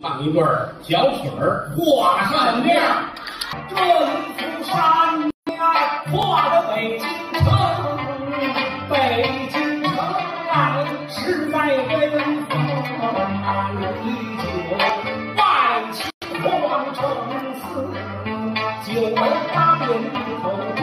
唱一段小曲儿《画扇面》。这一幅扇面画的北京城，北京城啊，实在威风啊！历久万顷皇城寺，九门八面一口钟，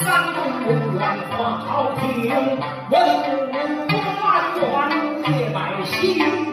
三宫人员画朝廷，文武官员列百姓。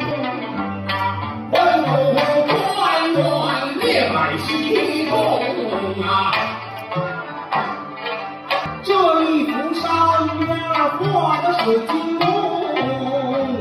面画的水晶宫，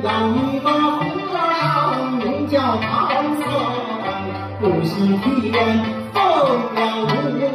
有一个和尚名叫唐僧，不信天奉了如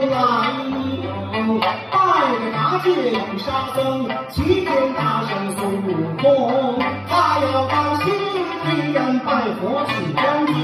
来命，带着八戒与沙僧，齐天大圣孙悟空，他要到西天拜佛取真经。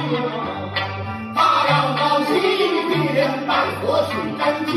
他要到西天拜佛取真经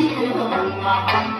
啊。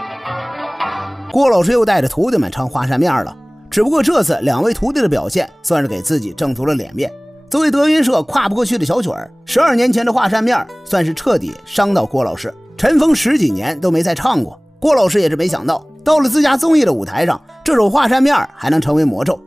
郭老师又带着徒弟们唱华扇面了，只不过这次两位徒弟的表现算是给自己挣足了脸面。作为德云社跨不过去的小曲儿，十二年前的华扇面算是彻底伤到郭老师，尘封十几年都没再唱过。郭老师也是没想到，到了自家综艺的舞台上，这首华扇面还能成为魔咒。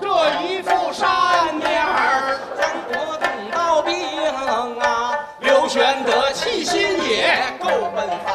这一副扇面儿，中国动刀兵啊，刘玄德其心也够奔放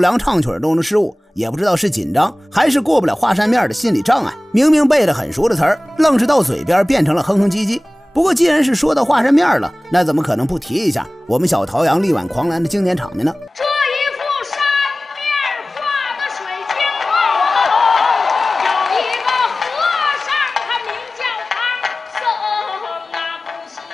周九良唱曲儿中的失误，也不知道是紧张还是过不了华山面的心理障碍。明明背得很熟的词儿，愣是到嘴边变成了哼哼唧唧。不过既然是说到华山面了，那怎么可能不提一下我们小陶阳力挽狂澜的经典场面呢？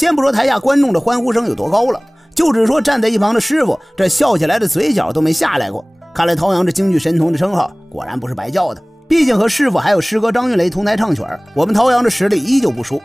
先不说台下观众的欢呼声有多高了，就只说站在一旁的师傅，这笑起来的嘴角都没下来过。看来陶阳这京剧神童的称号果然不是白叫的，毕竟和师傅还有师哥张云雷同台唱曲儿，我们陶阳的实力依旧不输。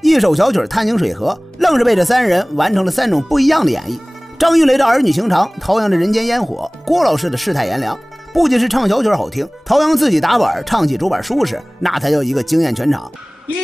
一首小曲《探清水河》，愣是被这三人完成了三种不一样的演绎。张云雷的儿女情长，陶阳的人间烟火，郭老师的世态炎凉。不仅是唱小曲好听，陶阳自己打板唱起主板舒适，那才叫一个惊艳全场。莺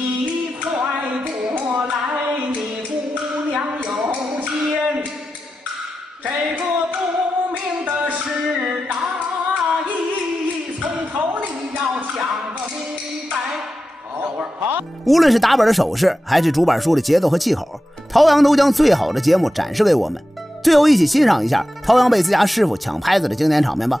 无论是打板的手势，还是主板书的节奏和气口，陶阳都将最好的节目展示给我们，最后一起欣赏一下陶阳被自家师傅抢拍子的经典场面吧。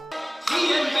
月明。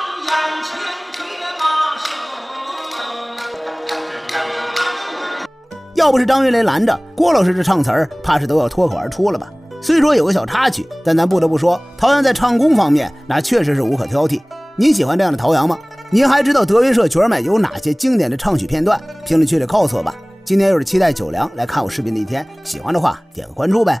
要不是张云雷拦着，郭老师这唱词儿，怕是都要脱口而出了吧？虽说有个小插曲，但咱不得不说，陶阳在唱功方面那确实是无可挑剔。您喜欢这样的陶阳吗？您还知道德云社角儿们有哪些经典的唱曲片段？评论区里告诉我吧。今天又是期待九良来看我视频的一天，喜欢的话点个关注呗。